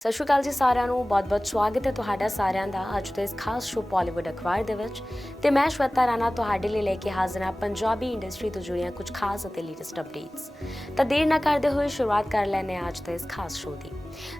ਸਤਿ ਸ਼੍ਰੀ ਅਕਾਲ ਜੀ ਸਾਰਿਆਂ ਨੂੰ ਬਹੁਤ-ਬਹੁਤ ਸਵਾਗਤ ਹੈ ਤੁਹਾਡਾ ਸਾਰਿਆਂ ਦਾ ਅੱਜ ਦੇ ਇਸ ਖਾਸ ਸ਼ੋ ਬਾਲੀਵੁੱਡ ਅਖਬਾਰ ਦੇ ਵਿੱਚ। ਤੇ ਮੈਂ ਸ਼ਵੇਤਾ ਰਾਣਾ ਤੁਹਾਡੇ ਲਈ ਲੈ ਕੇ ਹਾਜ਼ਰ ਹਾਂ ਪੰਜਾਬੀ ਇੰਡਸਟਰੀ ਤੋਂ ਜੁੜੀਆਂ ਕੁਝ ਖਾਸ ਅਤੇ ਲੇਟੈਸਟ ਅਪਡੇਟਸ ਤਾਂ ਦੇਰ ਨਾ ਕਰਦੇ ਹੋਏ ਸ਼ੁਰੂਆਤ ਕਰ ਲੈਨੇ ਹਾਂ ਅੱਜ ਦੇ ਇਸ ਖਾਸ ਸ਼ੋ ਦੀ।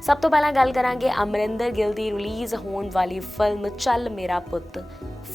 ਸਭ ਤੋਂ ਪਹਿਲਾਂ ਗੱਲ ਕਰਾਂਗੇ ਅਮਰਿੰਦਰ ਗਿੱਲ ਦੀ ਰਿਲੀਜ਼ ਹੋਣ ਵਾਲੀ ਫਿਲਮ ਚੱਲ ਮੇਰਾ ਪੁੱਤ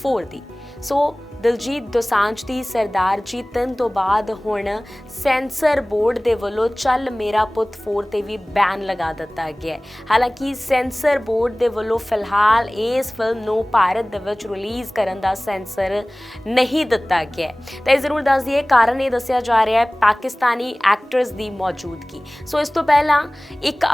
4 ਦੀ। ਸੋ ਦਿਲਜੀਤ ਦੋਸਾਂਝ ਦੀ ਸਰਦਾਰ ਜੀ ਤਿੰਨ ਤੋਂ ਬਾਅਦ ਹੁਣ ਸੈਂਸਰ ਬੋਰਡ ਦੇ ਵੱਲੋਂ ਚੱਲ ਮੇਰਾ ਪੁੱਤ 4 ਤੇ ਵੀ ਬੈਨ ਲਗਾ ਦਿੱਤਾ ਗਿਆ ਹੈ। ਹਾਲਾਂਕਿ ਸੈਂਸਰ ਬੋਰਡ ਦੇ ਵੱਲੋਂ ਫਿਲਹਾਲ ਇਸ ਫਿਲਮ ਨੂੰ ਭਾਰਤ ਦੇ ਵਿੱਚ ਰਿਲੀਜ਼ ਕਰਨ ਦਾ ਸੈਂਸਰ ਨਹੀਂ ਦਿੱਤਾ ਗਿਆ ਤਾਂ ਇਹ ਜ਼ਰੂਰ ਦੱਸ ਦਈਏ, ਕਾਰਨ ਇਹ ਦੱਸਿਆ ਜਾ ਰਿਹਾ ਹੈ, ਪਾਕਿਸਤਾਨੀ ਐਕਟਰਸ ਦੀ ਮੌਜੂਦਗੀ। ਸੋ ਇਸ ਤੋਂ ਪਹਿਲਾਂ 1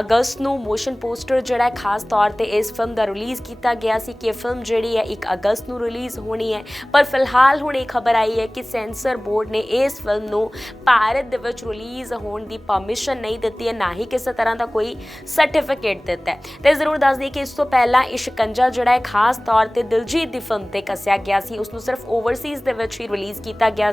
ਅਗਸਤ ਨੂੰ ਮੋਸ਼ਨ ਪੋਸਟਰ ਜਿਹੜਾ ਹੈ, ਖਾਸ ਤੌਰ ਤੇ ਇਸ ਫਿਲਮ ਦਾ ਰਿਲੀਜ਼ ਕੀਤਾ ਗਿਆ ਸੀ ਕਿ ਇਹ ਫਿਲਮ ਜਿਹੜੀ ਹੈ 1 ਅਗਸਤ ਨੂੰ ਰਿਲੀਜ਼ ਹੋਣੀ ਹੈ। ਪਰ ਫਿਲਹਾਲ ਹੁਣ ਇਹ ਖਬਰ ਆਈ ਹੈ ਕਿ ਸੈਂਸਰ ਬੋਰਡ ਨੇ ਇਸ ਫਿਲਮ ਨੂੰ ਭਾਰਤ ਦੇ ਵਿੱਚ ਰਿਲੀਜ਼ ਹੋਣ ਦੀ ਪਰਮਿਸ਼ਨ ਨਹੀਂ ਦਿੱਤੀ ਹੈ, ਨਾ ਹੀ ਕਿਸੇ ਤਰ੍ਹਾਂ ਦਾ ਕੋਈ ਸਰਟੀਫਿਕੇਟ ਦਿੱਤਾ ਹੈ। ਤੇ ਜ਼ਰੂਰ ਦੱਸ ਦਈਏ ਕਿ ਇਸ ਤੋਂ ਪਹਿਲਾਂ ਇਹ ਸ਼ਿਕੰਜਾ ਜਿਹੜਾ ਹੈ, ਖਾਸ ਤੌਰ ਤੇ ਦਿਲਜੀਤ ਦੀ ਫਿਲਮ ਤੇ ਕੱਸਿਆ ਗਿਆ ਸੀ। ਉਸ ਨੂੰ ਸਿਰਫ ਓਵਰਸੀਜ਼ ਦੇ ਵਿੱਚ ਹੀ ਰਿਲੀਜ਼ ਕੀਤਾ ਗਿਆ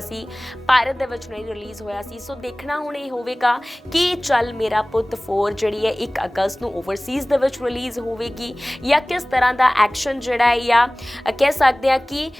ਸੀ, ਭਾਰਤ ਦੇ ਵਿੱਚ ਨਹੀਂ ਰਿਲੀਜ਼ ਹੋਇਆ ਸੀ। ਸੋ ਦੇਖਣਾ ਹੁਣ ਇਹ ਹੋਵੇਗਾ ਕਿ ਚੱਲ ਮੇਰਾ ਪੁੱਤ 4 ਜਿਹੜੀ ਹੈ 1 ਅਗਸਤ ਨੂੰ ਓਵਰਸੀਜ਼ ਦੇ ਵਿੱਚ ਰਿਲੀਜ਼ ਹੋਵੇਗੀ ਜਾਂ ਕਿਸ ਤਰ੍ਹਾਂ ਦਾ ਐਕਸ਼ਨ ਜਿਹੜਾ ਹੈ ਜਾਂ ਕਹਿ ਸਕਦੇ ਆ ਕਿ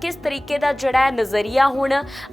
ਕਿਸ ਤਰੀਕੇ ਦਾ ਜਿਹੜਾ ਨਜ਼ਰੀਆ ਹੁਣ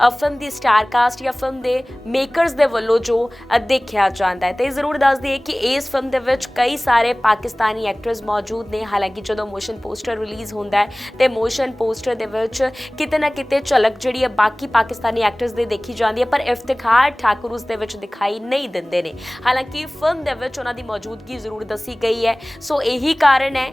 ਫਿਲਮ ਦੀ ਸਟਾਰ ਕਾਸਟ ਜਾਂ ਫਿਲਮ ਦੇ ਮੇਕਰਸ ਦੇ ਵੱਲੋਂ ਜੋ ਦੇਖਿਆ ਜਾਂਦਾ ਹੈ। ਤੇ ਇਹ ਜ਼ਰੂਰ ਦੱਸ ਦਈਏ ਕਿ ਇਸ ਫਿਲਮ ਦੇ ਵਿੱਚ ਕਈ ਸਾਰੇ ਪਾਕਿਸਤਾਨੀ ਐਕਟਰਸ ਮੌਜੂਦ ਨੇ। ਹਾਲਾਂਕਿ ਜਦੋਂ ਮੋਸ਼ਨ ਪੋਸਟਰ ਰਿਲੀਜ਼ ਹੁੰਦਾ ਹੈ, ਤੇ ਮੋਸ਼ਨ ਪੋਸਟਰ ਦੇ ਵਿੱਚ ਕਿਤੇ ਨਾ ਕਿਤੇ ਝਲਕ ਜਿਹੜੀ ਹੈ ਬਾਕੀ ਪਾਕਿਸਤਾਨੀ ਐਕਟਰਸ ਦੇ ਦੇਖੀ ਜਾਂਦੀ ਹੈ, ਪਰ ਇਫਤਖਾਰ ਠਾਕੁਰ ਉਸ ਦੇ ਵਿੱਚ ਦਿਖਾਈ ਨਹੀਂ ਦਿੰਦੇ ਨੇ। ਹਾਲਾਂਕਿ ਫਿਲਮ ਦੇ ਵਿੱਚ ਉਹਨਾਂ ਦੀ ਮੌਜੂਦਗੀ ਜ਼ਰੂਰ ਦੱਸੀ ਗਈ ਹੈ। ਸੋ ਇਹੀ ਕਾਰਨ ਹੈ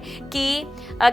ਕਿ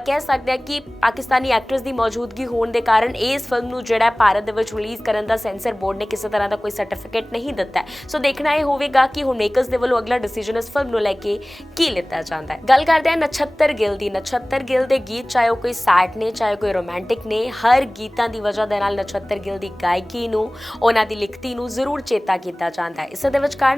ਕਹਿ ਸਕਦੇ ਆ ਕਿ ਪਾਕਿਸਤਾਨੀ ਐਕਟਰਸ ਦੀ ਮੌਜੂਦਗੀ ਹੋਣ ਦੇ ਕਾਰਨ ਇਸ ਫਿਲਮ ਨੂੰ ਜਿਹੜਾ ਭਾਰਤ ਦੇ ਵਿੱਚ ਰਿਲੀਜ਼ ਕਰਨ ਦਾ ਸੈਂਸਰ ਬੋਰਡ ਨੇ ਕਿਸੇ ਤਰ੍ਹਾਂ ਦਾ ਕੋਈ ਸਰਟੀਫਿਕੇਟ ਨਹੀਂ ਦਿੱਤਾ ਸੋ ਦੇਖਣਾ ਇਹ ਹੋਵੇਗਾ ਕਿ ਹੁਣ ਮੇਕਰਸ ਦੇ ਵੱਲੋਂ ਅਗਲਾ ਡਿਸੀਜਨ ਇਸ ਫਿਲਮ ਨੂੰ ਲੈ ਕੇ ਕੀ ਲਿੱਤਾ ਜਾਂਦਾ ਹੈ। ਗੱਲ ਕਰਦੇ ਹਾਂ ਨਛੱਤਰ ਗਿੱਲ ਦੀ। ਨਛੱਤਰ ਗਿੱਲ ਦੇ ਗੀਤ, ਚਾਹੇ ਉਹ ਕੋਈ ਸੈਡ ਨੇ, ਚਾਹੇ ਕੋਈ ਰੋਮਾਂਟਿਕ ਨੇ, ਹਰ ਗੀਤਾਂ ਦੀ ਵਜ੍ਹਾ ਦੇ ਨਾਲ ਨਛੱਤਰ ਗਿੱਲ ਦੀ ਗਾਇਕੀ ਨੂੰ, ਉਹਨਾਂ ਦੀ ਲਿਖਤੀ ਨੂੰ ਜ਼ਰੂਰ ਚੇਤਾ ਕੀਤਾ ਜਾਂਦਾ ਹੈ। ਇਸੇ ਦੇ ਵਿਚਕਾਰ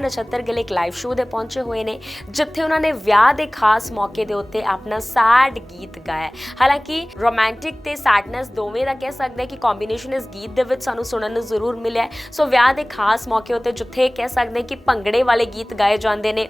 ਨਛੱਤਰ ਗਿੱਲ ਇੱਕ ਲਾਈਵ ਸ਼ੋਅ ਦੇ ਪਹੁੰਚੇ ਹੋਏ ਨੇ, ਜਿੱਥੇ ਉਹਨਾਂ ਨੇ ਵਿਆਹ ਦੇ ਖਾਸ ਮੌਕੇ ਦੇ ਉੱਤੇ ਆਪਣਾ ਸੈਡ ਗੀਤ ਗਾਇਆ ਹਾਲਾਂਕਿ ਰੋਮਾਂਟਿਕ ਤੇ ਸੈਡਨੈਸ ਦੋਵੇਂ ਦਾ ਕਹਿ ਸਕਦੇ ਹਾਂ ਕਿ ਕੰਬੀਨੇਸ਼ਨ ਇਸ ਗੀਤ ਦੇ ਵਿੱਚ ਸਾਨੂੰ ਸੁਣਨ ਨੂੰ ਜ਼ਰੂਰ ਮਿਲਿਆ ਸੋ ਵਿਆਹ ਦੇ ਖਾਸ ਮੌਕੇ ਉੱਤੇ ਜਿੱਥੇ ਕਹਿ ਸਕਦੇ ਕਿ ਭੰਗੜੇ ਵਾਲੇ ਗੀਤ ਗਾਏ ਜਾਂਦੇ ਨੇ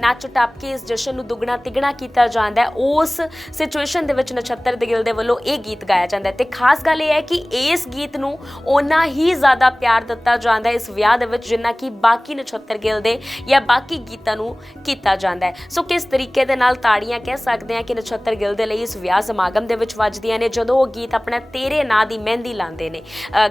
ਨੱਚ ਟੱਪ ਕੇ ਇਸ ਜਸ਼ਨ ਨੂੰ ਦੁੱਗਣਾ ਤਿਗਣਾ ਕੀਤਾ ਜਾਂਦਾ ਹੈ। ਉਸ ਸਿਚੁਏਸ਼ਨ ਦੇ ਵਿੱਚ ਨਛੱਤਰ ਦੇ ਗਿੱਲ ਦੇ ਵੱਲੋਂ ਇਹ ਗੀਤ ਗਾਇਆ ਜਾਂਦਾ ਹੈ। ਤੇ ਖਾਸ ਗੱਲ ਇਹ ਹੈ ਕਿ ਇਸ ਗੀਤ ਨੂੰ ਓਨਾ ਹੀ ਜ਼ਿਆਦਾ ਪਿਆਰ ਦਿੱਤਾ ਜਾਂਦਾ ਹੈ ਇਸ ਵਿਆਹ ਦੇ ਵਿੱਚ, ਜਿੰਨਾ ਕਿ ਬਾਕੀ ਨਛੱਤਰ ਗਿੱਲ ਦੇ ਜਾਂ ਬਾਕੀ ਗੀਤਾਂ ਨੂੰ ਕੀਤਾ ਜਾਂਦਾ ਹੈ। ਸੋ ਕਿਸ ਤਰੀਕੇ ਦੇ ਨਾਲ ਤਾੜੀਆਂ ਕਹਿ ਸਕਦੇ ਹਾਂ ਕਿ ਨਛੱਤਰ ਗਿੱਲ ਦੇ ਲਈ ਇਸ ਵਿਆਹ ਸਮਾਗਮ ਦੇ ਵਿੱਚ ਵੱਜਦੀਆਂ ਨੇ, ਜਦੋਂ ਉਹ ਗੀਤ ਆਪਣਾ ਤੇਰੇ ਨਾਂ ਦੀ ਮਹਿੰਦੀ ਲਾਉਂਦੇ ਨੇ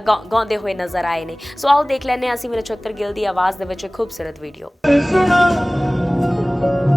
ਗਾਉਂਦੇ ਹੋਏ ਨਜ਼ਰ ਆਏ ਨੇ। ਸੋ ਆਓ ਦੇਖ ਲੈਂਦੇ ਹਾਂ ਅਸੀਂ ਵੀ ਨਛੱਤਰ ਗਿੱਲ ਦੀ ਆਵਾਜ਼ ਦੇ ਵਿੱਚ ਖੂਬਸੂਰਤ ਵੀਡੀਓ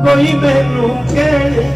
ਕੋਈ ਮੈਨੂੰ ਕਹਿ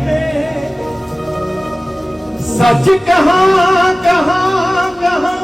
ਸੱਚ ਕਹਾਂ ਕਹਾਂ ਕਹਾਂ,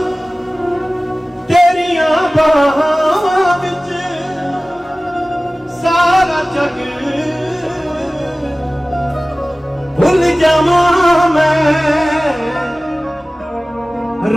ਤੇਰੀਆਂ ਬਾਹਾਂ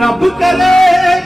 ਰੱਬ ਕਰੇ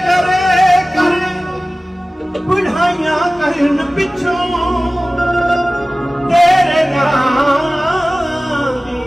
ਕਰੇ ਕਰੇ। ਬੁਢਾਈਆਂ ਕਰਨ ਪਿੱਛੋਂ ਤੇਰੇ ਨਾਮ ਦੀ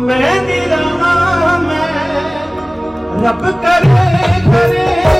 ਮੈਂ ਨਿਰਾਵਾਂ ਮੈਂ ਰੱਬ ਕਰੇ ਕਰੇ ਕਰੇ।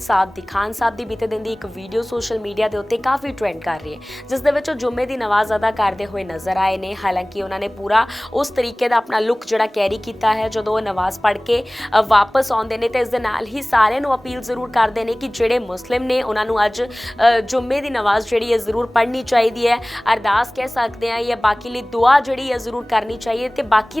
ਸਾਹਿਬ ਦੀ ਖਾਨ ਸਾਹਿਬ ਦੀ ਬੀਤੇ ਦਿਨ ਦੀ ਇੱਕ ਵੀਡੀਓ ਸੋਸ਼ਲ ਮੀਡੀਆ ਦੇ ਉੱਤੇ ਕਾਫੀ ਟ੍ਰੈਂਡ ਕਰ ਰਹੀ ਹੈ। ਜਿਸ ਦੇ ਵਿੱਚ ਉਹ ਜੁਮੇ ਦੀ ਨਮਾਜ਼ ਅਦਾ ਕਰਦੇ ਹੋਏ ਨਜ਼ਰ ਆਏ ਨੇ। ਹਾਲਾਂਕਿ ਉਹਨਾਂ ਨੇ ਪੂਰਾ ਉਸ ਤਰੀਕੇ ਦਾ ਆਪਣਾ ਲੁੱਕ ਜਿਹੜਾ ਕੈਰੀ ਕੀਤਾ ਹੈ ਜਦੋਂ ਉਹ ਨਮਾਜ਼ ਪੜ੍ਹ ਕੇ ਵਾਪਸ ਆਉਂਦੇ ਨੇ ਤੇ ਇਸ ਦੇ ਨਾਲ ਹੀ ਸਾਰਿਆਂ ਨੂੰ ਅਪੀਲ ਜ਼ਰੂਰ ਕਰਦੇ ਨੇ ਕਿ ਜਿਹੜੇ ਮੁਸਲਿਮ ਨੇ ਉਹਨਾਂ ਨੂੰ ਅੱਜ ਅ, ਜੁਮੇ ਦੀ ਨਮਾਜ਼ ਜਿਹੜੀ ਹੈ ਜ਼ਰੂਰ ਪੜ੍ਹਨੀ ਚਾਹੀਦੀ ਹੈ। ਅਰਦਾਸ ਕਹਿ ਸਕਦੇ ਆ ਜਾਂ ਬਾਕੀ ਲਈ ਦੁਆ ਜਿਹੜੀ ਹੈ ਜ਼ਰੂਰ ਕਰਨੀ ਚਾਹੀਏ ਤੇ ਬਾਕੀ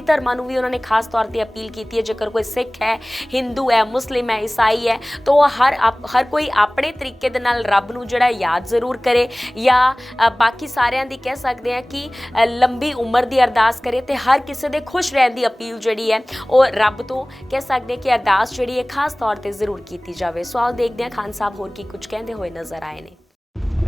ਧਰਮਾਂ ਨੂੰ ਵੀ ਉਹਨਾਂ ਨੇ ਖਾਸ ਤੌਰ ਤੇ ਅਪੀਲ ਕੀਤੀ ਹੈ। ਜੇਕਰ ਕੋਈ ਸਿੱਖ ਹੈ ਹਿੰਦੂ ਹੈ ਮੁਸਲਿਮ ਹੈ ਈਸਾਈ ਹੈ ਤਾਂ ਉਹ ਹਰ ਆਪ- ਹਰ ਕੋਈ ਆਪਣੇ ਤਰੀਕੇ ਦੇ ਨਾਲ ਰੱਬ ਨੂੰ ਜਿਹੜਾ ਯਾਦ ਜ਼ਰੂਰ ਕਰੇ ਜਾਂ ਬਾਕੀ ਸਾਰਿਆਂ ਦੀ ਕਹਿ ਸਕਦੇ ਆ ਕਿ ਲੰਬੀ ਉਮਰ ਦੀ ਅਰਦਾਸ ਕਰੇ ਤੇ ਹਰ ਕਿਸੇ ਦੇ ਖੁਸ਼ ਰਹਿਣ ਦੀ ਅਪੀਲ ਜਿਹੜੀ ਹੈ, ਉਹ ਰੱਬ ਤੋਂ ਕਹਿ ਸਕਦੇ ਕਿ ਅਰਦਾਸ ਜਿਹੜੀ ਹੈ ਖਾਸ ਤੌਰ ਤੇ ਜ਼ਰੂਰ ਕੀਤੀ ਜਾਵੇ। ਸੋ ਆਓ ਦੇਖਦੇ ਹਾਂ ਖਾਨ ਸਾਹਿਬ ਹੋਰ ਕੀ ਕੁਝ ਕਹਿੰਦੇ ਹੋਏ ਨਜ਼ਰ ਆਏ ਨੇ।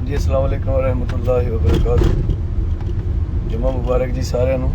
ਜੀ, ਅਸਲਾਮ ਵਾਲੇਕਮ ਵਰਹਿਮਤੁਲਲਾਹਿ ਵਬਰਕਾਤੁਹ ਜੁਮਾ ਮੁਬਾਰਕ ਜੀ ਸਾਰਿਆਂ ਨੂੰ।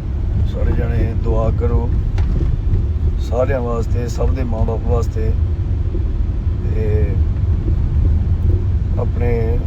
ਸਾਰੇ ਜਣੇ ਦੁਆ ਕਰੋ। ਸਾਰਿਆਂ ਵਾਸਤੇ, ਸਭ ਦੇ ਮਾਂ-ਬਾਪ ਵਾਸਤੇ ਤੇ ਆਪਣੇ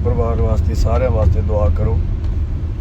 ਆਰ ਪਰਿਵਾਰ ਵਾਸਤੇ, ਸਾਰਿਆਂ ਵਾਸਤੇ ਦੁਆ ਕਰੋ।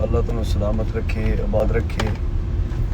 ਅੱਲਾ ਤੁਹਾਨੂੰ ਸਲਾਮਤ ਰੱਖੇ, ਆਬਾਦ ਰੱਖੇ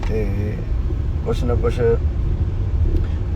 ਤੇ ਕੁਛ ਨਾ ਕੁਛ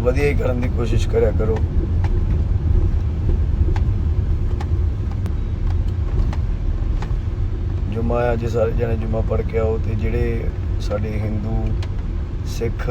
ਵਧੀਆ ਹੀ ਕਰਨ ਦੀ ਕੋਸ਼ਿਸ਼ ਕਰਿਆ ਕਰੋ। ਜੁਮਾ ਆ ਜੇ ਸਾਰੇ ਜਣੇ ਜੁਮਾ ਪੜ ਕੇ ਆਓ ਤੇ ਜਿਹੜੇ ਸਾਡੇ ਹਿੰਦੂ ਸਿੱਖ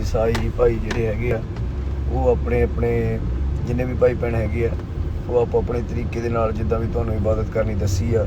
ਈਸਾਈ ਭਾਈ ਜਿਹੜੇ ਹੈਗੇ ਆ, ਉਹ ਆਪਣੇ ਆਪਣੇ ਜਿੰਨੇ ਵੀ ਭਾਈ ਭੈਣ ਹੈਗੇ ਆ ਉਹ ਆਪੋ ਆਪਣੇ ਤਰੀਕੇ ਦੇ ਨਾਲ ਜਿੱਦਾਂ ਵੀ ਤੁਹਾਨੂੰ ਇਬਾਦਤ ਕਰਨੀ ਦੱਸੀ ਆ,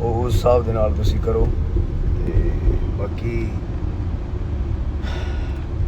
ਉਹ ਉਸ ਹਿਸਾਬ ਦੇ ਨਾਲ ਤੁਸੀਂ ਕਰੋ। ਤੇ ਬਾਕੀ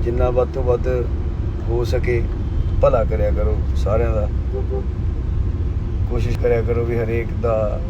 ਜਿੰਨਾ ਵੱਧ ਤੋਂ ਵੱਧ ਹੋ ਸਕੇ, ਭਲਾ ਕਰਿਆ ਕਰੋ ਸਾਰਿਆਂ ਦਾ। ਕੋਸ਼ਿਸ਼ ਕਰਿਆ ਕਰੋ ਵੀ ਹਰੇਕ ਦਾ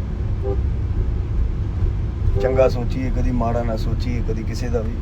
ਚੰਗਾ ਸੋਚੀਏ, ਕਦੀ ਮਾੜਾ ਨਾ ਸੋਚੀਏ, ਕਦੀ ਕਿਸੇ ਦਾ ਵੀ।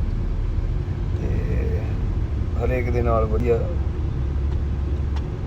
ਤੇ ਹਰੇਕ ਦੇ ਨਾਲ ਵਧੀਆ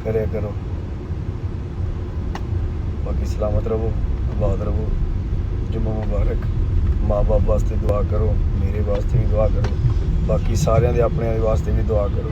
ਕਰਿਆ ਕਰੋ। ਬਾਕੀ ਸਲਾਮਤ ਰਹੋ, ਆਬਾਦ ਰਹੋ, ਜੁਮਾ ਮੁਬਾਰਕ। ਮਾਂ-ਬਾਪ ਵਾਸਤੇ ਦੁਆ ਕਰੋ, ਮੇਰੇ ਵਾਸਤੇ ਵੀ ਦੁਆ ਕਰੋ, ਬਾਕੀ ਸਾਰਿਆਂ ਦੇ ਆਪਣੇ ਵਾਸਤੇ ਵੀ ਦੁਆ ਕਰੋ।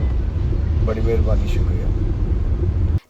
ਬੜੀ ਮਿਹਰਬਾਨੀ, ਸ਼ੁਕਰੀਆ।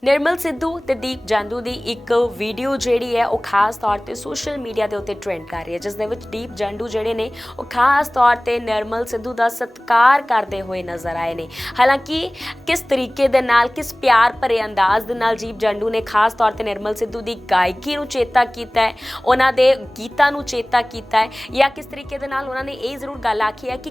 ਨਿਰਮਲ ਸਿੱਧੂ ਤੇ ਦੀਪ ਜਾਂਦੂ ਦੀ ਇੱਕ ਵੀਡੀਓ ਜਿਹੜੀ ਹੈ ਉਹ ਖਾਸ ਤੌਰ ਤੇ ਸੋਸ਼ਲ ਮੀਡੀਆ ਦੇ ਉੱਤੇ ਟ੍ਰੈਂਡ ਕਰ ਰਹੀ ਹੈ ਜਿਸ ਦੇ ਵਿੱਚ ਦੀਪ ਜਾਂਦੂ ਜਿਹੜੇ ਨੇ ਉਹ ਖਾਸ ਤੌਰ ਤੇ ਨਿਰਮਲ ਸਿੱਧੂ ਦਾ ਸਤਿਕਾਰ ਕਰਦੇ ਹੋਏ ਨਜ਼ਰ ਆਏ ਨੇ। ਹਾਲਾਂਕਿ ਕਿਸ ਤਰੀਕੇ ਦੇ ਨਾਲ, ਕਿਸ ਪਿਆਰ ਭਰੇ ਅੰਦਾਜ਼ ਦੇ ਨਾਲ ਦੀਪ ਜਾਂਦੂ ਨੇ ਖਾਸ ਤੌਰ ਤੇ ਨਿਰਮਲ ਸਿੱਧੂ ਦੀ ਗਾਇਕੀ ਨੂੰ ਚੇਤਾ ਕੀਤਾ ਹੈ, ਉਹਨਾਂ ਦੇ ਗੀਤਾਂ ਨੂੰ ਚੇਤਾ ਕੀਤਾ ਹੈ, ਜਾਂ ਕਿਸ ਤਰੀਕੇ ਦੇ ਨਾਲ ਉਹਨਾਂ ਨੇ ਇਹ ਜ਼ਰੂਰ ਗੱਲ ਆਖੀ ਹੈ ਕਿ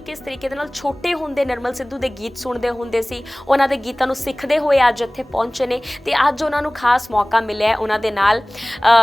ਕਿਸ ਤਰੀਕੇ ਦੇ ਨਾਲ ਛੋਟੇ ਹੁੰਦੇ ਨਿਰਮਲ ਸਿੱਧੂ ਦੇ ਗੀਤ ਸੁਣਦੇ ਹੁੰਦੇ ਸੀ, ਉਹਨਾਂ ਦੇ ਗੀਤਾਂ ਨੂੰ ਸਿੱਖਦੇ ਹੋਏ ਅੱਜ ਇੱਥੇ ਪਹੁੰਚੇ ਨੇ ਤੇ ਅੱਜ ਉਹਨਾਂ ਨੂੰ ਖਾਸ ਮੌਕਾ ਮਿਲਿਆ ਉਹਨਾਂ ਦੇ ਨਾਲ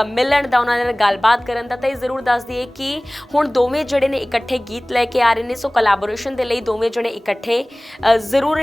ਮਿਲਣ ਦਾ, ਉਹਨਾਂ ਨਾਲ ਗੱਲਬਾਤ ਕਰਨ ਦਾ। ਤਾਂ ਇਹ ਜ਼ਰੂਰ ਦੱਸ ਦਈਏ ਕਿ ਹੁਣ ਦੋਵੇਂ ਜਿਹੜੇ ਨੇ ਇਕੱਠੇ ਗੀਤ ਲੈ ਕੇ ਆ ਰਹੇ ਨੇ, ਸੋ ਕੋਲੈਬੋਰੇਸ਼ਨ ਦੇ ਲਈ ਦੋਵੇਂ ਜਣੇ ਇਕੱਠੇ ਜ਼ਰੂਰ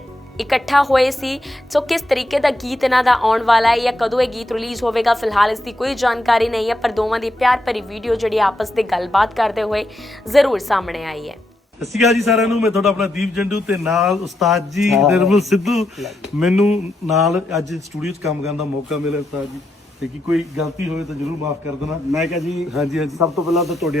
ਇਕੱਠਾ ਹੋਏ ਸੀ। ਸੋ ਕਿਸ ਤਰੀਕੇ ਦਾ ਗੀਤ ਇਹਨਾਂ ਦਾ ਆਉਣ ਵਾਲਾ ਹੈ ਜਾਂ ਕਦੋਂ ਇਹ ਗੀਤ ਰਿਲੀਜ਼ ਹੋਵੇਗਾ, ਫਿਲਹਾਲ ਇਸ ਦੀ ਕੋਈ ਜਾਣਕਾਰੀ ਨਹੀਂ ਹੈ, ਪਰ ਦੋਵਾਂ ਦੀ ਪਿਆਰ ਭਰੀ ਵੀਡੀਓ ਜਿਹੜੀ ਆਪਸ ਦੇ ਗੱਲਬਾਤ ਕਰਦੇ ਹੋਏ ਜ਼ਰੂਰ ਸਾਹਮਣੇ ਆਈ ਹੈ। ਸਤਿ ਸ਼੍ਰੀ ਅਕਾਲ ਜੀ ਸਾਰਿਆਂ ਨੂੰ। ਮੈਂ ਤੁਹਾਡਾ ਆਪਣਾ ਦੀਪ ਜੰਡੂ ਤੇ ਨਾਲ ਉਸਤਾਦ ਜੀ ਨਿਰਮਲ ਸਿੱਧੂ। ਮੈਨੂੰ ਨਾਲ ਅੱਜ ਸਟੂਡੀਓ 'ਚ ਕੰਮ ਕਰਨ ਦਾ ਮੌਕਾ ਮਿਲਿਆ ਉਸਤਾਦ ਜੀ। ਤੇ ਕੀ ਕੋਈ ਗਲਤੀ ਹੋਵੇ ਤਾਂ ਜਰੂਰ ਮਾਫ ਕਰ ਦੇਣਾ। ਮੈਂ ਕਿਹਾ ਜੀ ਹਾਂਜੀ ਹਾਂਜੀ। ਸਭ ਤੋਂ ਪਹਿਲਾਂ ਤਾਂ ਤੁਹਾਡੇ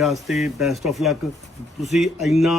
ਵਾਸਤੇ ਬੈਸਟ ਆਫ ਲੱਕ ਤੁਸੀਂ ਇੰਨਾ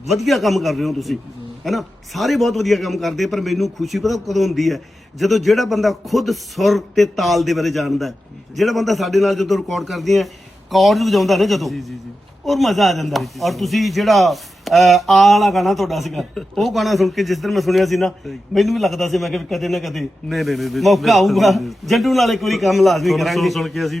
ਵਧੀਆ ਕੰਮ ਕਰ ਰਹੇ ਹੋ ਤੁਸੀਂ ਹੈਨਾ? ਸਾਰੇ ਬਹੁਤ ਵਧੀਆ ਕੰਮ ਕਰਦੇ ਪਰ ਮੈਨੂੰ ਖੁਸ਼ੀ ਪਤਾ ਕਦੋਂ ਹੁੰਦੀ ਹੈ? ਜਦੋਂ ਜਿਹੜਾ ਬੰਦਾ ਖੁਦ ਸੁਰ ਤੇ ਤਾਲ ਦੇ ਬਾਰੇ ਜਾਣਦਾ ਹੈ। ਜਿਹੜਾ ਬੰਦਾ ਸਾਡੇ ਨਾਲ ਜਦੋਂ ਰਿਕਾਰਡ ਕਰਦੇ ਆ ਕਾਰਡ ਵਜਾਉਂਦਾ ਨਾ ਜਦੋਂ ਜੀ ਜੀ ਜੀ। ਔਰ ਮਜ਼ਾ ਆ ਜਾਂਦਾ ਔਰ ਤੁਸੀਂ ਜਿਹੜਾ ਆ ਵਾਲਾ ਗਾਣਾ ਤੁਹਾਡਾ ਸੀਗਾ ਉਹ ਗਾਣਾ ਸੁਣ ਕੇ ਜਿਸ ਦਿਨ ਮੈਂ ਸੁਣਿਆ ਸੀ ਨਾ ਮੈਨੂੰ ਵੀ ਲੱਗਦਾ ਸੀ ਮੈਂ ਕਿ ਕਦੇ ਨਾ ਕਦੇ ਨਹੀਂ ਨਹੀਂ ਨਹੀਂ ਮੌਕਾ ਆਊਗਾ ਜੰਡੂ ਨਾਲ ਇੱਕ ਵਾਰੀ ਕੰਮ ਲਾਜ਼ਮੀ ਸੁਣ ਸੁਣ ਕਰਾਂਗੇ ਸੁਣ ਕੇ ਅਸੀਂ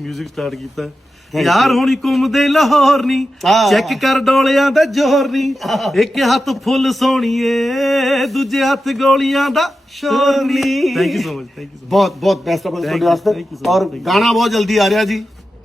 뮤직 ਸਟਾਰਟ ਕੀਤਾ Thank ਯਾਰ ਹੁਣੀ ਘੁੰਮਦੇ ਲਾਹੌਰ ਨਹੀਂ ਹਾਂ। ਚੈੱਕ ਕਰ ਡੋਲਿਆਂ ਦਾ ਜ਼ੋਰ ਨਹੀਂ ਇੱਕ ਹੱਥ ਫੁੱਲ ਸੋਹਣੀਏ ਦੂਜੇ ਹੱਥ ਗੋਲੀਆਂ ਦਾ ਸ਼ੋਰ ਨਹੀਂ thank you so much thank you so ਬਹੁਤ ਬਹੁਤ ਬੈਸਟ ਆਫ Thank ਤੁਹਾਡੇ you, ਵਾਸਤੇ thank you so much, ਔਰ thank you. ਗਾਣਾ ਬਹੁਤ ਜਲਦੀ ਆ ਰਿਹਾ ਜੀ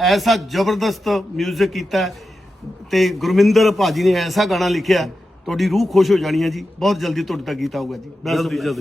ਐਸਾ ਜ਼ਬਰਦਸਤ 뮤직 ਕੀਤਾ ਹੈ ਤੇ ਗੁਰਮਿੰਦਰ ਭਾਜੀ ਨੇ ਐਸਾ ਗਾਣਾ ਲਿਖਿਆ, ਤੁਹਾਡੀ ਰੂਹ ਖੁਸ਼ ਹੋ ਜਾਣੀ ਹੈ ਜੀ। ਬਹੁਤ ਜਲਦੀ ਤੁਹਾਡੇ ਤੱਕ ਗੀਤ ਆਊਗਾ ਜੀ।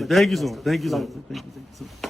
Thank you so thank you so thank you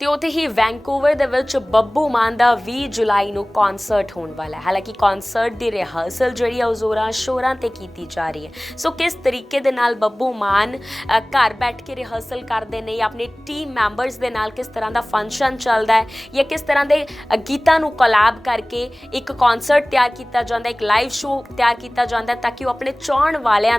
ਤੇ ਉੱਥੇ ਹੀ ਵੈਂਕੂਵਰ ਦੇ ਵਿੱਚ ਬੱਬੂ ਮਾਨ ਦਾ 20 ਜੁਲਾਈ ਨੂੰ ਕਨਸਰਟ ਹੋਣ ਵਾਲਾ ਹੈ। ਹਾਲਾਂਕਿ ਕਨਸਰਟ ਦੀ ਰਿਹਰਸਲ ਜਿਹੜੀ ਆ, ਉਹ ਜ਼ੋਰਾਂ ਸ਼ੋਰਾਂ ਤੇ ਕੀਤੀ ਜਾ ਰਹੀ ਹੈ। ਸੋ ਕਿਸ ਤਰੀਕੇ ਦੇ ਨਾਲ ਬੱਬੂ ਮਾਨ ਘਰ ਬੈਠ ਕੇ ਰਿਹਰਸਲ ਕਰਦੇ ਨੇ ਜਾਂ ਆਪਣੇ ਟੀਮ ਮੈਂਬਰਸ ਦੇ ਨਾਲ ਕਿਸ ਤਰ੍ਹਾਂ ਦਾ ਫੰਕਸ਼ਨ ਚੱਲਦਾ ਹੈ ਜਾਂ ਕਿਸ ਤਰ੍ਹਾਂ ਦੇ ਗੀਤਾਂ ਨੂੰ ਕੋਲਾਬ ਕਰਕੇ ਇੱਕ ਕਨਸਰਟ ਤਿਆਰ ਕੀਤਾ ਜਾਂਦਾ ਇੱਕ ਲਾਈਵ ਸ਼ੋਅ ਤਿਆਰ ਕੀਤਾ ਜਾਂਦਾ ਤਾਂ ਕਿ ਉਹ ਆਪਣੇ ਚਾਹਣ ਵਾਲਿਆਂ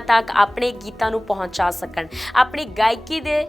ਤੱਕ ਆਪਣੇ ਗੀਤਾਂ ਨੂੰ ਪਹੁੰਚਾ ਸਕਣ। ਆਪਣੀ ਗਾਇਕੀ ਦੇ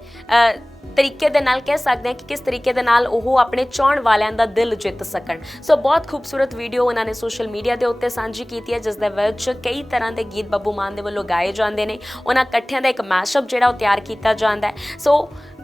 ਤਰੀਕੇ ਦੇ ਨਾਲ ਕਹਿ ਸਕਦੇ ਹਾਂ ਕਿ ਕਿਸ ਤਰੀਕੇ ਦੇ ਨਾਲ ਉਹ ਆਪਣੇ ਚਾਹਣ ਵਾਲਿਆਂ ਦਾ ਦਿਲ ਜਿੱਤ ਸਕਣ। ਸੋ ਬਹੁਤ ਖੂਬਸੂਰਤ ਵੀਡੀਓ ਉਹਨਾਂ ਨੇ ਸੋਸ਼ਲ ਮੀਡੀਆ ਦੇ ਉੱਤੇ ਸਾਂਝੀ ਕੀਤੀ ਹੈ, ਜਿਸ ਦੇ ਵਿੱਚ ਕਈ ਤਰ੍ਹਾਂ ਦੇ ਗੀਤ ਬੱਬੂ ਮਾਨ ਦੇ ਵੱਲੋਂ ਗਾਏ ਜਾਂਦੇ ਨੇ। ਉਹਨਾਂ ਇਕੱਠਿਆਂ ਦਾ ਇੱਕ ਮੈਸ਼ਅਪ ਜਿਹੜਾ ਉਹ ਤਿਆਰ ਕੀਤਾ ਜਾਂਦਾ ਹੈ। ਸੋ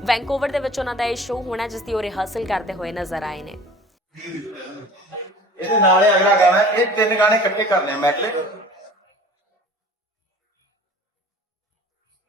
ਵੈਂਕੂਵਰ ਦੇ ਵਿੱਚ ਉਹਨਾਂ ਦਾ ਇਹ ਸ਼ੋਅ ਹੋਣਾ, ਜਿਸ ਦੀ ਉਹ ਰਿਹਰਸਲ ਕਰਦੇ ਹੋਏ ਨਜ਼ਰ ਆਏ ਨੇ। ਇਹਦੇ ਨਾਲ ਹੀ ਅਗਲਾ ਗਾਣਾ, ਇਹ ਤਿੰਨ ਗਾਣੇ ਇਕੱਠੇ ਕਰਨੇ ਆ ਮੈਡਲੇ।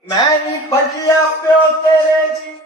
ਮੈਂ ਨਹੀਂ ਭਜਿਆ ਪਿਓ ਤੇਰੇ ਜੀ।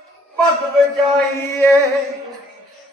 ਪੱਗ ਵਜਾਈਏ।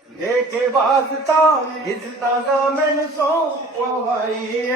ਲੈ ਕੇ ਵਾਸਤਾ ਇਸਦਾ ਗਾ ਮੈਨੂੰ ਸੌਂ ਪਵਾਈਏ।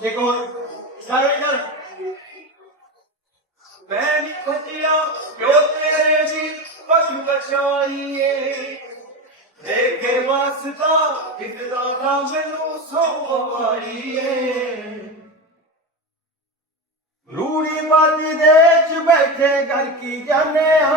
ਦੇਖੋ ਸਾਰੇ ਕਰ ਮੈਂ ਨਹੀਂ ਖੱਟਿਆ ਕਿਉਂ ਤੇਰੇ ਜੀ ਪੱਗ ਵਜਾਈਏ ਲੈ ਕੇ ਵਾਸਤਾ ਇਸਦਾ ਗਾ ਮੈਨੂੰ ਸੌਂ ਪਵਾਈਏ। ਰੂੜੀ ਰੂੜੀਵਾਦੀ ਦੇਸ਼ ਬੈਠੇ ਘਰ ਕੀ ਜਾਣੇ ਆ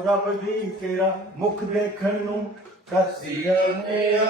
ਰੱਬ ਦੀ ਤੇਰਾ ਮੁਖ ਦੇਖਣ ਨੂੰ ਕਸੀ ਜਾਣੇ ਆ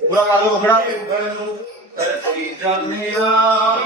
ਬੁਰਾ ਕਾਲੋ ਬਖੜਾ ਦੇਖਣ ਨੂੰ ਕਸੀ ਜਾਣੇ ਆ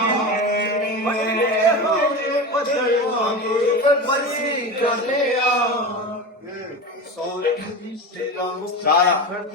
ਮੇਰੇ ਹੋਏ ਪਦਰੇ ਵਾਂਗੇ ਬਰੀ ਜਾਣੇ ਆ ਸੋਰੇ ਦੀ ਤੇਰਾ ਮੁਖ ਦੇਖਣ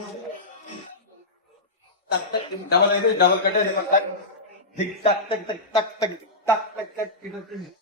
ਡਬਲ ਇਹਦੇ ਡਬਲ ਕੱਢੇ ਦੇ ਤੱਕ ਟਿਕ ਟਕ ਟਕ ਟਕ ਟਕ ਟਕ ਟਕ ਟਕ ਟਕ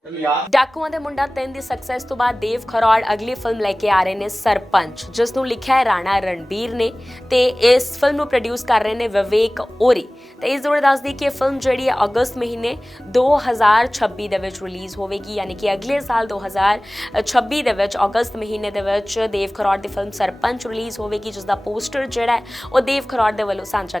ਯਾਰ ਡਾਕੂਆਂ ਦੇ ਮੁੰਡਾ 3 ਦੀ ਸਕਸੈਸ ਤੋਂ ਬਾਅਦ ਦੇਵ ਖਰੋੜ ਅਗਲੀ ਫਿਲਮ ਲੈ ਕੇ ਆ ਰਹੇ ਨੇ ਸਰਪੰਚ ਜਿਸ ਨੂੰ ਲਿਖਿਆ ਹੈ ਰਾਣਾ ਰਣਬੀਰ ਨੇ ਤੇ ਇਸ ਫਿਲਮ ਨੂੰ ਪ੍ਰੋਡਿਊਸ ਕਰ ਰਹੇ ਨੇ ਵਿਵੇਕ ਓਰੀ ਤੇ ਇਸ ਦੌਰਾਨ ਦੱਸਦੀ ਕਿ ਇਹ ਫਿਲਮ ਜਿਹੜੀ ਹੈ ਅਗਸਤ ਮਹੀਨੇ 2026 ਦੇ ਵਿੱਚ ਰਿਲੀਜ਼ ਹੋਵੇਗੀ, ਯਾਨੀ ਕਿ ਅਗਲੇ ਸਾਲ 2026 ਦੇ ਵਿੱਚ, ਅਗਸਤ ਮਹੀਨੇ ਦੇ ਵਿੱਚ ਦੇਵ ਖਰੋੜ ਦੀ ਫਿਲਮ ਸਰਪੰਚ ਰਿਲੀਜ਼ ਹੋਵੇਗੀ ਜਿਸ ਦਾ ਪੋਸਟਰ ਜਿਹੜਾ ਹੈ ਉਹ ਦੇਵ ਖਰੋੜ ਦੇ ਵੱਲੋਂ ਸਾਂਝਾ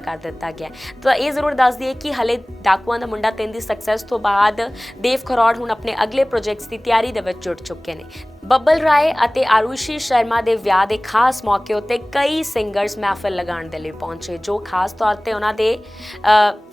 ਕਰ ਦਿੱਤਾ ਗਿਆ ਤਾਂ ਇਹ ਜ਼ਰੂਰ ਦੱਸ ਦਈਏ ਕਿ ਹਲੇ ਡਾਕੂਆਂ ਦਾ ਮੁੰਡਾ ਤਿੰਨ ਦੀ ਸਕਸੈਸ ਤੋਂ ਬਾਅਦ ਦੇਵ ਖਰੋੜ ਹੁਣ ਆਪਣੇ ਅਗਲੇ ਪ੍ਰੋਜੈਕਟਸ ਦੀ ਤਿਆਰੀ ਦੇ ਵਿੱਚ ਜੁੜ ਚੁੱਕੇ ਨੇ। ਬੱਬਲ ਰਾਏ ਅਤੇ ਆਰੂਸ਼ੀ ਸ਼ਰਮਾ ਦੇ ਵਿਆਹ ਦੇ ਖਾਸ ਮੌਕੇ ਉੱਤੇ ਕਈ ਸਿੰਗਰਸ ਮਹਿਫਲ ਲਗਾਉਣ ਦੇ ਲਈ ਪਹੁੰਚੇ, ਜੋ ਖਾਸ ਤੌਰ ਤੇ ਉਹਨਾਂ ਦੇ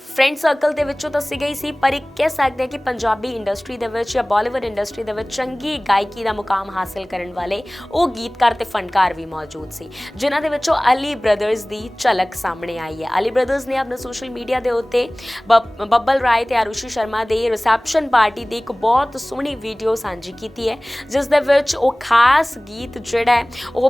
ਫਰੈਂਡ ਸਰਕਲ ਦੇ ਵਿੱਚੋਂ ਦੱਸੀ ਗਈ ਸੀ। ਪਰ ਇੱਕ ਕਹਿ ਸਕਦੇ ਹਾਂ ਕਿ ਪੰਜਾਬੀ ਇੰਡਸਟਰੀ ਦੇ ਵਿੱਚ ਜਾਂ ਬਾਲੀਵੁੱਡ ਇੰਡਸਟਰੀ ਦੇ ਵਿੱਚ ਚੰਗੀ ਗਾਇਕੀ ਦਾ ਮੁਕਾਮ ਹਾਸਲ ਕਰਨ ਵਾਲੇ ਉਹ ਗੀਤਕਾਰ ਤੇ ਫਨਕਾਰ ਵੀ ਮੌਜੂਦ ਸੀ, ਜਿਨ੍ਹਾਂ ਦੇ ਵਿੱਚੋਂ ਅਲੀ ਬ੍ਰਦਰਜ਼ ਦੀ ਝਲਕ ਸਾਹਮਣੇ ਆਈ ਹੈ। ਅਲੀ ਬ੍ਰਦਰਜ਼ ਨੇ ਆਪਣੇ ਸੋਸ਼ਲ ਮੀਡੀਆ ਦੇ ਉੱਤੇ ਬੱਬ- ਬੱਬਲ ਰਾਏ ਤੇ ਆਰੂਸ਼ੀ ਸ਼ਰਮਾ ਦੇ ਰਿਸੈਪਸ਼ਨ ਪਾਰਟੀ ਦੀ ਇੱਕ ਬਹੁਤ ਸੋਹਣੀ ਵੀਡੀਓ ਸਾਂਝੀ ਕੀਤੀ ਹੈ, ਜਿਸ ਦੇ ਵਿੱਚ ਉਹ ਖਾਸ ਗੀਤ ਜਿਹੜਾ ਹੈ ਉਹ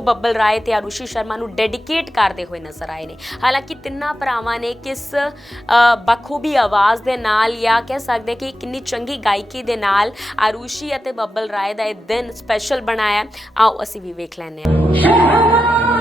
ਬੱਬਲ ਰਾਏ ਤੇ ਆਰੂਸ਼ੀ ਸ਼ਰਮਾ ਨੂੰ ਡੈਡੀਕੇਟ ਕਰਦੇ ਹੋਏ ਨਜ਼ਰ ਆਏ ਨੇ। ਹਾਲਾਂਕਿ ਤਿੰਨਾਂ ਭਰਾਵਾਂ ਨੇ ਕਿਸ ਅ, ਬਖੂਬੀ ਆਵਾਜ਼ ਦੇ ਨਾਲ ਜਾਂ ਕਹਿ ਸਕਦੇ ਕਿ ਕਿੰਨੀ ਚੰਗੀ ਗਾਇਕੀ ਦੇ ਨਾਲ ਆਰੂਸ਼ੀ ਅਤੇ ਬੱਬਲ ਰਾਏ ਦਾ ਇਹ ਦਿਨ ਸਪੈਸ਼ਲ ਬਣਾਇਆ ਆਓ ਅਸੀਂ ਵੀ ਵੇਖ ਲੈਂਦੇ ਹਾਂ।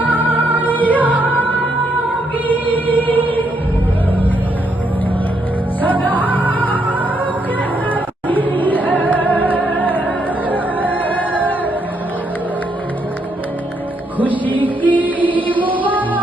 不思議を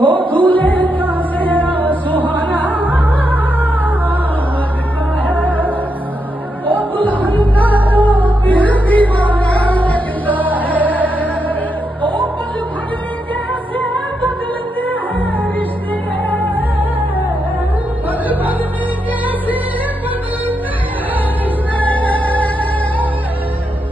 ও দূরে কাছে সোহা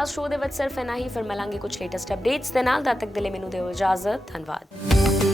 ਖਾਸ ਸ਼ੋਅ ਦੇ ਵਿੱਚ ਸਿਰਫ ਇਨਾ ਹੀ। ਫਿਰ ਮਿਲਾਂਗੇ ਕੁਝ ਲੇਟੈਸਟ ਅਪਡੇਟਸ ਦੇ ਨਾਲ। ਤਦ ਤੱਕ ਦੇ ਲਈ ਮੈਨੂੰ ਦਿਓ ਇਜਾਜ਼ਤ। ਧੰਨਵਾਦ।